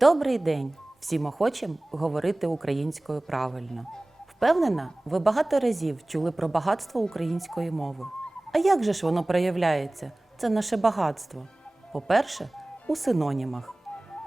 Добрий день! Всім охочим говорити українською правильно. Впевнена, ви багато разів чули про багатство української мови. А як же ж воно проявляється? Це наше багатство. По-перше, у синонімах.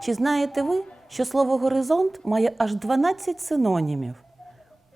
Чи знаєте ви, що слово горизонт має аж 12 синонімів?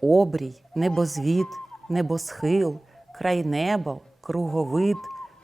обрій, небозвід, небосхил, край неба, круговид,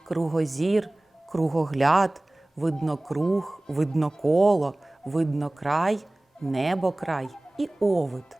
кругозір, кругогляд, виднокруг, видноколо, виднокрай, небокрай і овид.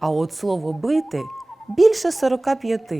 А от слово бити більше 45.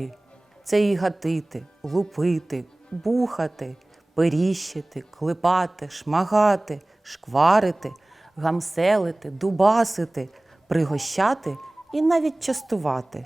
Це і гатити, лупити, бухати, періщити, клепати, шмагати, шкварити, гамселити, дубасити, пригощати і навіть частувати.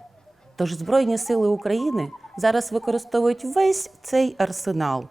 Тож Збройні сили України зараз використовують весь цей арсенал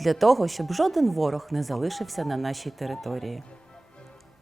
для того, щоб жоден ворог не залишився на нашій території.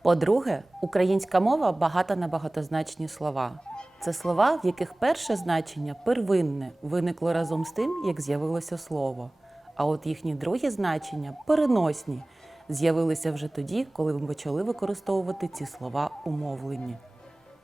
По-друге, українська мова багата на багатозначні слова. Це слова, в яких перше значення первинне виникло разом з тим, як з'явилося слово. А от їхні другі значення переносні з'явилися вже тоді, коли ми почали використовувати ці слова у мовленні.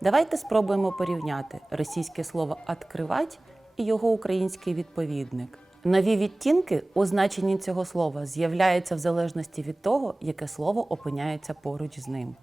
Давайте спробуємо порівняти російське слово «откривать» і його український відповідник. Нові відтінки у значенні цього слова з'являються в залежності від того, яке слово опиняється поруч з ним.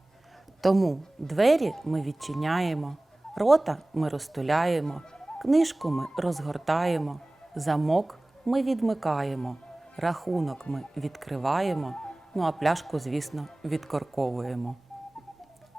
Тому двері ми відчиняємо, рота ми розтуляємо, книжку ми розгортаємо, замок ми відмикаємо, рахунок ми відкриваємо, ну а пляшку, звісно, відкорковуємо.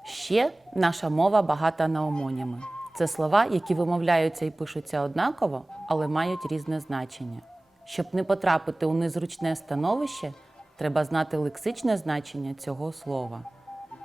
Ще наша мова багата на омоніми. Це слова, які вимовляються і пишуться однаково, але мають різне значення. Щоб не потрапити у незручне становище, треба знати лексичне значення цього слова.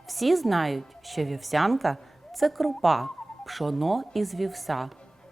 Всі знають, що вівсянка це крупа, пшоно із вівса.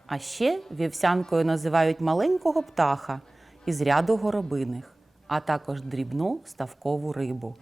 А ще вівсянкою називають маленького птаха із ряду горобиних, а також дрібну ставкову рибу.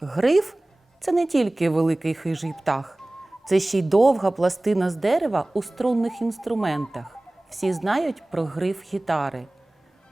Гриф це не тільки великий хижий птах, це ще й довга пластина з дерева у струнних інструментах. Всі знають про гриф гітари.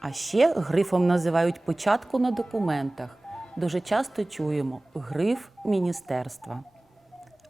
А ще грифом називають початку на документах. Дуже часто чуємо гриф міністерства.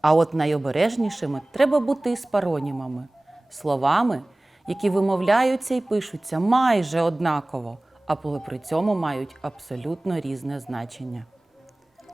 А от найобережнішими треба бути із паронімами, словами, які вимовляються і пишуться майже однаково, але при цьому мають абсолютно різне значення.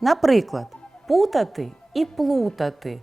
Наприклад, путати і плутати.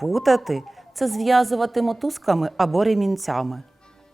Путати це зв'язувати мотузками або ремінцями.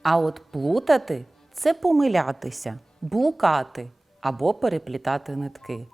А от плутати це помилятися, блукати або переплітати нитки.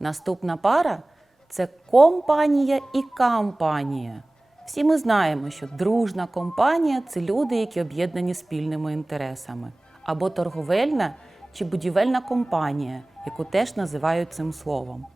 Наступна пара це компанія і кампанія. Всі ми знаємо, що дружна компанія це люди, які об'єднані спільними інтересами, або торговельна чи будівельна компанія, яку теж називають цим словом.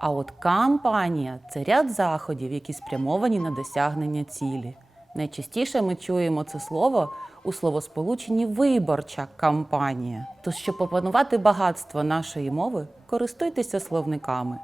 А от кампанія це ряд заходів, які спрямовані на досягнення цілі. Найчастіше ми чуємо це слово у словосполученні виборча кампанія. Тож, щоб опанувати багатство нашої мови, користуйтеся словниками.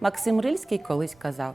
Максим Рильський колись казав: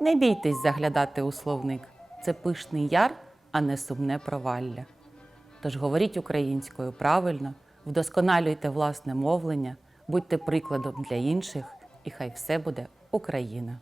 не бійтесь заглядати у словник. Це пишний яр, а не сумне провалля. Тож говоріть українською правильно, вдосконалюйте власне мовлення, будьте прикладом для інших, і хай все буде Україна!